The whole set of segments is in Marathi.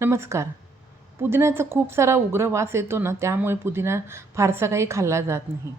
नमस्कार. पुदिन्याचा खूप सारा उग्र वास येतो ना त्यामुळे पुदिना फारसा काही खाल्ला जात नाही.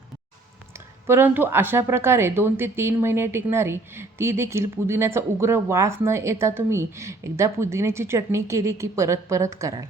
परंतु अशा प्रकारे दोन ते तीन महिने टिकणारी ती देखील पुदिन्याचा उग्र वास न येता तुम्ही एकदा पुदिन्याची चटणी केली की परत परत कराल.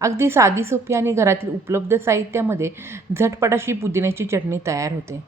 अगदी साधी सोपी आणि घरातील उपलब्ध साहित्यामध्ये झटपट अशी पुदिन्याची चटणी तयार होते.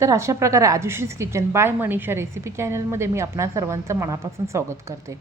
तर अशा प्रकारे आदिशीज किचन बाय मनीषा रेसिपी चॅनलमध्ये मी आपणा सर्वांचं मनापासून स्वागत करते.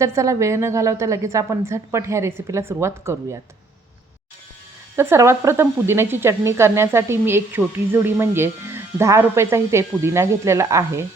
तर चला वेळ न घालवता लगेच आपण झटपट ह्या रेसिपीला सुरुवात करूयात. तर सर्वात प्रथम पुदिन्याची चटणी करण्यासाठी मी एक छोटी जुडी म्हणजे दहा रुपयाचा इथे पुदिना घेतलेला आहे.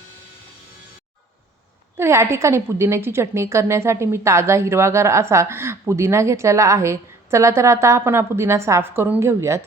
तर ह्या ठिकाणी पुदिन्याची चटणी करण्यासाठी मी ताजा हिरवागार असा पुदिना घेतलेला आहे. चला तर आता आपण हा पुदिना साफ करून घेऊयात.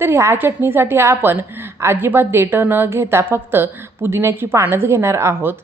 तर ह्या चटणीसाठी आपण अजिबात देठं न घेता फक्त पुदिन्याची पानंच घेणार आहोत.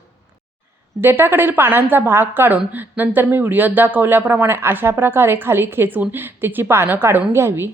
देठाकडील पानांचा भाग काढून नंतर मी व्हिडिओत दाखवल्याप्रमाणे अशा प्रकारे खाली खेचून त्याची पानं काढून घ्यावी.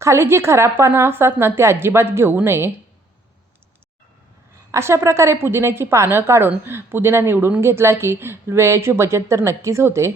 खाली जी खराब पानं असतात ना ती अजिबात घेऊ नये. अशा प्रकारे पुदिन्याची पानं काढून पुदिना निवडून घेतला की वेळेची बचत तर नक्कीच होते.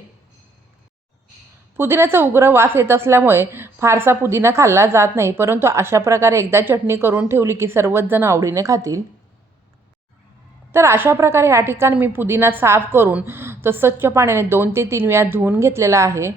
पुदिन्याचा उग्र वास येत असल्यामुळे फारसा पुदिना खाल्ला जात नाही परंतु अशा प्रकारे एकदा चटणी करून ठेवली की सर्वच जण आवडीने खातील. तर अशा प्रकारे ह्या ठिकाणी मी पुदिना साफ करून तो स्वच्छ पाण्याने दोन ते तीन वेळा धुवून घेतलेला आहे.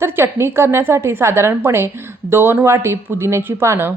तर चटणी करण्यासाठी साधारणपणे दोन वाटी पुदिन्याची पानं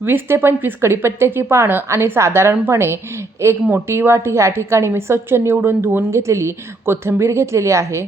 वीस ते पंचवीस कडीपत्त्याची पानं आणि साधारणपणे एक मोठी वाटी ह्या ठिकाणी मी स्वच्छ निवडून धुवून घेतलेली कोथिंबीर घेतलेली आहे.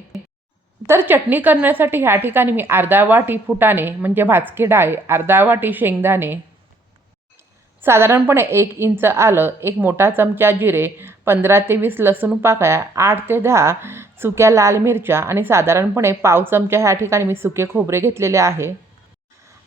तर चटणी करण्यासाठी ह्या ठिकाणी मी अर्धा वाटी फुटाणे म्हणजे भाजके डाळ अर्धा वाटी शेंगदाणे साधारणपणे एक इंच आलं एक मोठा चमचा जिरे पंधरा ते वीस लसूण पाकळ्या आठ ते दहा सुक्या लाल मिरच्या आणि साधारणपणे पाव चमचा ह्या ठिकाणी मी सुके खोबरे घेतलेले आहे.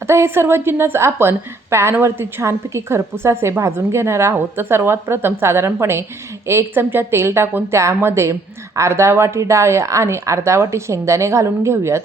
आता हे सर्व जिन्नस आपण पॅनवरती छानपैकी खरपुसाचे भाजून घेणार आहोत. तर सर्वात प्रथम साधारणपणे एक चमचा तेल टाकून त्यामध्ये अर्धा वाटी डाळ आणि अर्धा वाटी शेंगदाणे घालून घेऊयात.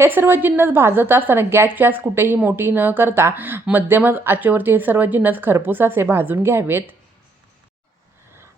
हे सर्व जिन्नस भाजत असताना गॅस चॅस कुठेही मोठी न करता मध्यमच आचेवरती हे सर्व जिन्नस खरपूस असे भाजून घ्यावेत.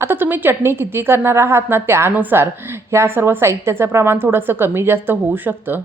आता तुम्ही चटणी किती करणार आहात ना त्यानुसार ह्या सर्व साहित्याचं प्रमाण थोडंसं कमी जास्त होऊ शकतं.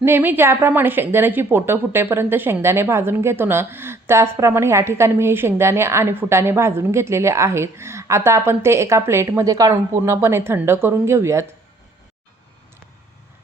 नेहमी ज्याप्रमाणे शेंगदाण्याची पोटं फुटेपर्यंत शेंगदाणे भाजून घेतो ना त्याचप्रमाणे ह्या ठिकाणी मी हे शेंगदाणे आणि फुटाणे भाजून घेतलेले आहेत. आता आपण ते एका प्लेटमध्ये काढून पूर्णपणे थंड करून घेऊयात.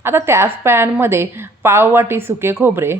आता त्याच पॅनमध्ये पाववाटी सुके खोबरे.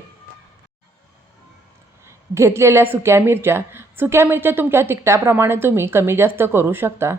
घेतलेल्या सुक्या मिरच्या. सुक्या मिरच्या तुमच्या तिखटाप्रमाणे तुम्ही कमी जास्त करू शकता.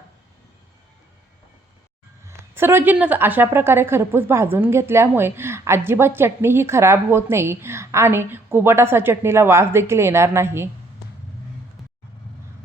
सर्व जिन्नस अशा प्रकारे खरपूस भाजून घेतल्यामुळे अजिबात चटणी ही खराब होत नाही आणि कुबट असा चटणीला वास देखील येणार नाही.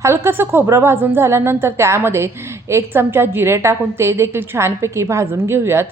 हलकंसं खोबरं भाजून झाल्यानंतर त्यामध्ये एक चमचा जिरे टाकून ते देखील छानपैकी भाजून घेऊयात.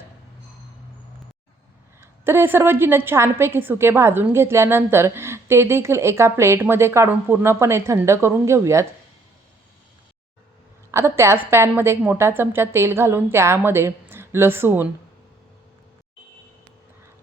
तर हे सर्व जिनं छानपैकी सुके भाजून घेतल्यानंतर ते देखील एका प्लेटमध्ये काढून पूर्णपणे थंड करून घेऊयात. आता त्याच पॅनमध्ये एक मोठा चमचा तेल घालून त्यामध्ये लसूण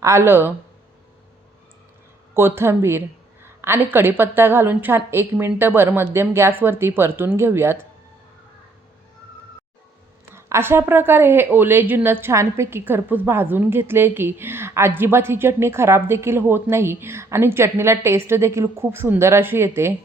आलं कोथिंबीर आणि कढीपत्ता घालून छान एक मिनटंभर मध्यम गॅसवरती परतून घेऊयात. अशा प्रकारे हे ओले जिन्नस छानपैकी खरपूस भाजून घेतले की अजिबात ही चटणी खराब देखील होत नाही आणि चटणीला टेस्ट देखील खूप सुंदर अशी येते.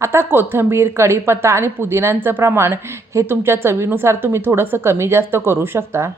आता कोथिंबीर कढीपत्ता आणि पुदिन्यांचं प्रमाण हे तुमच्या चवीनुसार तुम्ही थोडंसं कमी जास्त करू शकता.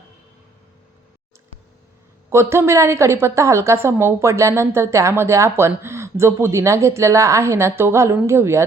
कोथिंबीर आणि कढीपत्ता हलकासा मऊ पडल्यानंतर त्यामध्ये आपण जो पुदिना घेतलेला आहे ना तो घालून घेऊयात.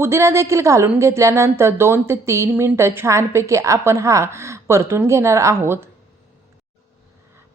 पुदिना देखील घालून घेतल्यानंतर दोन ते तीन मिनटं छानपैकी आपण हा परतून घेणार आहोत.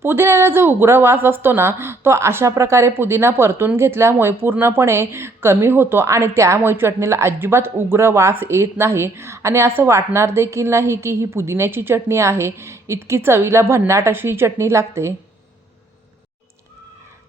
पुदिन्याला जो उग्र वास असतो ना तो अशा प्रकारे पुदिना परतून घेतल्यामुळे पूर्णपणे कमी होतो आणि त्यामुळे चटणीला अजिबात उग्र वास येत नाही. आणि असं वाटणार देखील नाही की ही पुदिन्याची चटणी आहे. इतकी चवीला भन्नाट अशी चटणी लागते.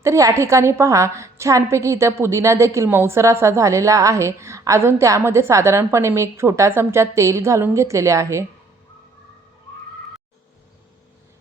तर या ठिकाणी पहा छानपैकी इथं पुदिना देखील मऊसर असा झालेला आहे. अजून त्यामध्ये साधारणपणे मी एक छोटा चमचा तेल घालून घेतलेले आहे.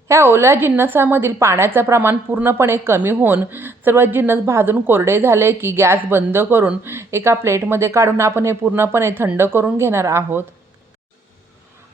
ह्या ओल्या जिन्नसामधील पाण्याचं प्रमाण पूर्णपणे कमी होऊन सर्व जिन्नस भाजून कोरडे झाले की गॅस बंद करून एका प्लेटमध्ये काढून आपण हे पूर्णपणे थंड करून घेणार आहोत.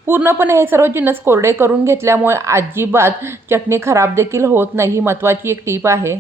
पूर्णपणे हे सर्व जिन्नस कोरडे करून घेतल्यामुळे अजिबात चटणी खराब देखील होत नाही ही महत्त्वाची एक टीप आहे.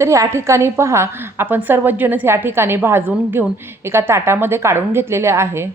तर या ठिकाणी पहा आपण सर्व जिन्नस या ठिकाणी भाजून घेऊन एका ताटामध्ये काढून घेतलेले आहे.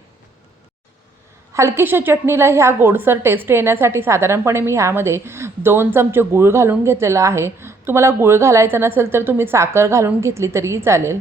हलकीशा चटणीला ह्या गोडसर टेस्ट येण्यासाठी साधारणपणे मी ह्यामध्ये दोन चमचे गूळ घालून घेतलेला आहे. तुम्हाला गूळ घालायचा नसेल तर तुम्ही साखर घालून घेतली तरीही चालेल.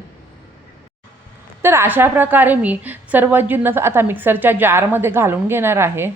तर अशा प्रकारे मी सर्व जिन्नस आता मिक्सरच्या जारमध्ये घालून घेणार आहे.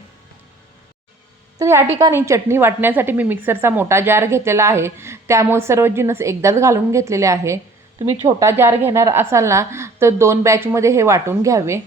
तर या ठिकाणी चटणी वाटण्यासाठी मी मिक्सरचा मोठा जार घेतलेला आहे. त्यामुळे सर्व जिन्नस एकदाच घालून घेतलेले आहे. तुम्ही छोटा जार घेणार असाल ना तर दोन बॅचमध्ये हे वाटून घ्यावे.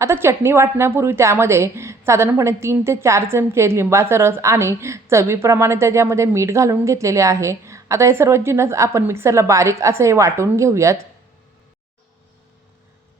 आता चटणी वाटण्यापूर्वी त्यामध्ये साधारणपणे तीन ते चार चमचे लिंबाचा रस आणि चवीप्रमाणे त्याच्यामध्ये मीठ घालून घेतलेले आहे. आता हे सर्व जिन्नस आपण मिक्सरला बारीक असं हे वाटून घेऊयात.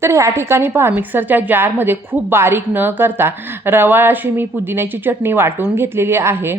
तर ह्या ठिकाणी पहा मिक्सरच्या जारमध्ये खूप बारीक न करता रवाळ अशी मी पुदिन्याची चटणी वाटून घेतलेली आहे.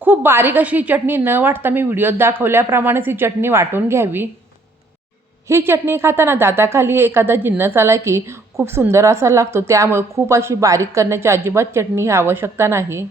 खूप बारीक अशी चटणी न वाटता मी व्हिडिओत दाखवल्याप्रमाणेच ही चटणी वाटून घ्यावी. ही चटणी खाताना दाताखाली एखादा जिन्नस आला की खूप सुंदर असा लागतो त्यामुळे खूप अशी बारीक करण्याची अजिबात चटणी ही आवश्यकता नाही.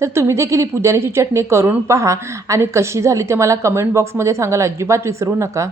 तर तुम्ही देखील ही पुदिन्याची चटणी करून पहा आणि कशी झाली ते मला कमेंट बॉक्समध्ये सांगायला अजिबात विसरू नका.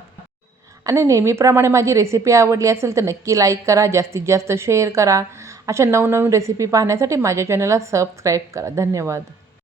आणि नेहमीप्रमाणे माझी रेसिपी आवडली असेल तर नक्की लाईक करा जास्तीत जास्त शेअर करा. अशा नवनवीन रेसिपी पाहण्यासाठी माझ्या चॅनलला सबस्क्राईब करा. धन्यवाद.